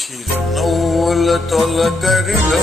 చిరునవ్వుల తొలకరిలో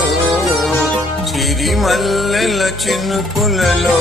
చిరిమల్లెల చినుకులలో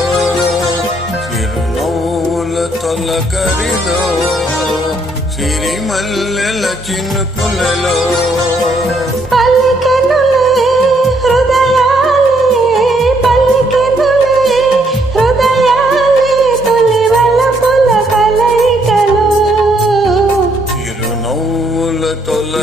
చిరునవ్వుల తొలకరిలో చిరిమల్లెల చినుకులలో.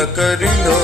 కరిలో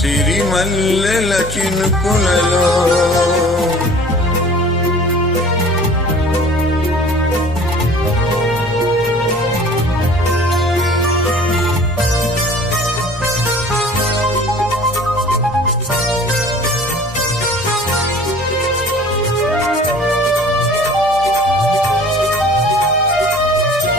చిరిమల్లెల చినుకులలో.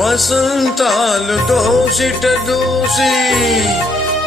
వసంతాలు దోసిట దోసి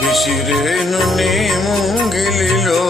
విసిరేను నీ ముంగిలిలో.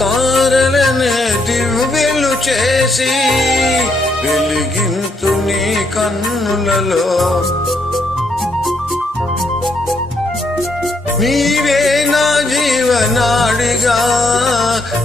తారలనే దివ్యలు చేసి వెలిగింతు నీ కన్నులలో. నీవే నా జీవనాడిగా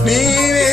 నీవే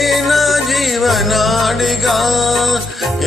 జీవనాడిగా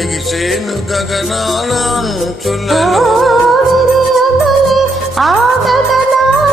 ఎగిసేను గగనాలంచులలో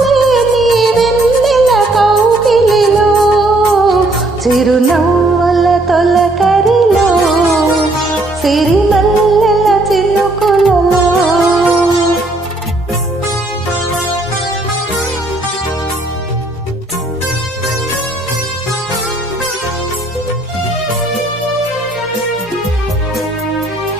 విరియునులే చిరునవ్వుల తొలకరిలో సిరిమల్లెల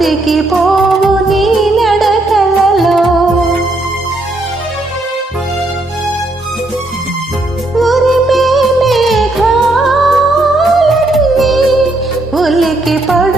ఒతికి పోవు నీ నడకలలో. ఉరిమే మేఘాలన్నీ ఉలికి పడు